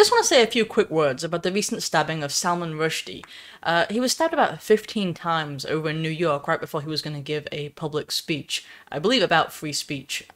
just want to say a few quick words about the recent stabbing of Salman Rushdie. Uh, he was stabbed about 15 times over in New York right before he was going to give a public speech, I believe about free speech.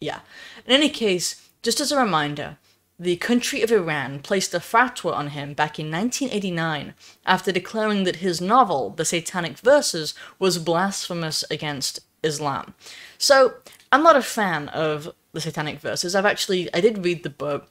Yeah. In any case, just as a reminder, the country of Iran placed a fatwa on him back in 1989 after declaring that his novel, The Satanic Verses, was blasphemous against Islam. So, I'm not a fan of The Satanic Verses. I've actually, I did read the book,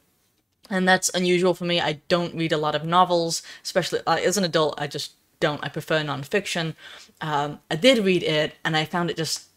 and that's unusual for me. I don't read a lot of novels, especially uh, as an adult. I just don't. I prefer nonfiction. Um, I did read it, and I found it just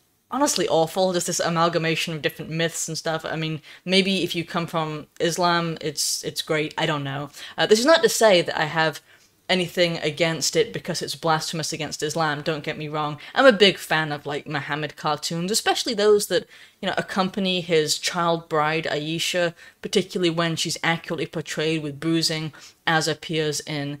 honestly awful. Just this amalgamation of different myths and stuff. I mean, maybe if you come from Islam, it's it's great. I don't know. Uh, this is not to say that I have anything against it because it's blasphemous against Islam. Don't get me wrong. I'm a big fan of like Muhammad cartoons, especially those that you know accompany his child bride Aisha, particularly when she's accurately portrayed with bruising, as appears in.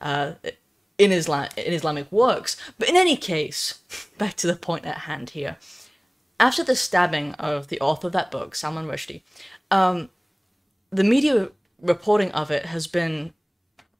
Uh, in, Islam, in Islamic works. But in any case, back to the point at hand here. After the stabbing of the author of that book, Salman Rushdie, um, the media reporting of it has been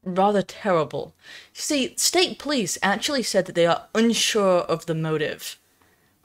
rather terrible. You see, state police actually said that they are unsure of the motive.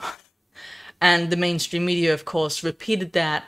and the mainstream media, of course, repeated that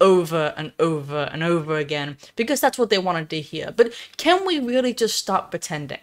over and over and over again because that's what they wanted to hear. But can we really just stop pretending?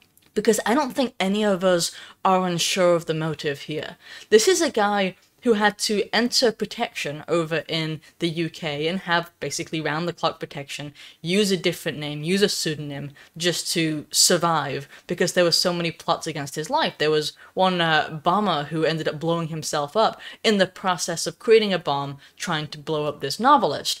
because I don't think any of us are unsure of the motive here. This is a guy who had to enter protection over in the UK and have basically round the clock protection, use a different name, use a pseudonym just to survive because there were so many plots against his life. There was one uh, bomber who ended up blowing himself up in the process of creating a bomb trying to blow up this novelist.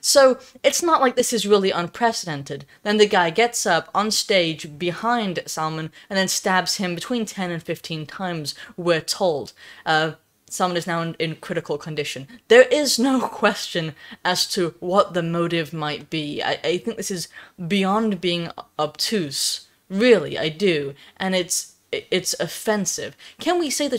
So it's not like this is really unprecedented. Then the guy gets up on stage behind Salman and then stabs him between 10 and 15 times, we're told. Uh, someone is now in, in, critical condition. There is no question as to what the motive might be. I, I think this is beyond being obtuse. Really, I do. And it's it's offensive. Can we say the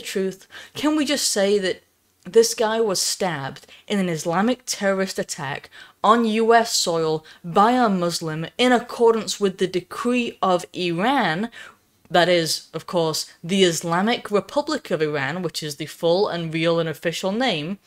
truth? Can we just say that this guy was stabbed in an Islamic terrorist attack on US soil by a Muslim in accordance with the decree of Iran, that is, of course, the Islamic Republic of Iran, which is the full and real and official name,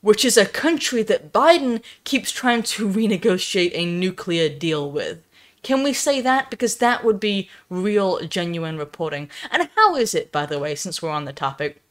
which is a country that Biden keeps trying to renegotiate a nuclear deal with. Can we say that? Because that would be real, genuine reporting. And how is it, by the way, since we're on the topic,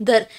that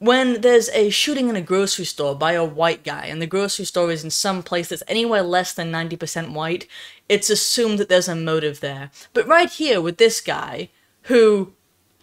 when there's a shooting in a grocery store by a white guy and the grocery store is in some place that's anywhere less than 90% white, it's assumed that there's a motive there. But right here with this guy, who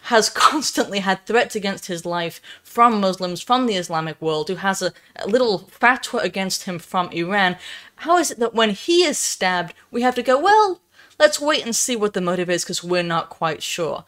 has constantly had threats against his life from Muslims, from the Islamic world, who has a, a, little fatwa against him from Iran, how is it that when he is stabbed, we have to go, well, let's wait and see what the motive is because we're not quite sure?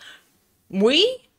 We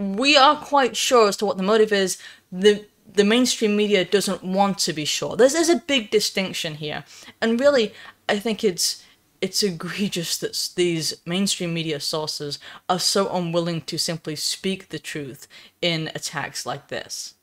we are quite sure as to what the motive is. The the mainstream media doesn't want to be sure. There's there's a big distinction here, and really, I think it's it's egregious that these mainstream media sources are so unwilling to simply speak the truth in attacks like this.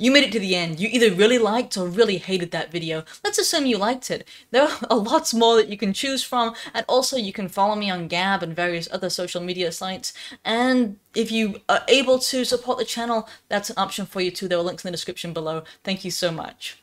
You made it to the end. You either really liked or really hated that video. Let's assume you liked it. There are lots more that you can choose from, and also you can follow me on Gab and various other social media sites. And if you are able to support the channel, that's an option for you too. There are links in the description below. Thank you so much.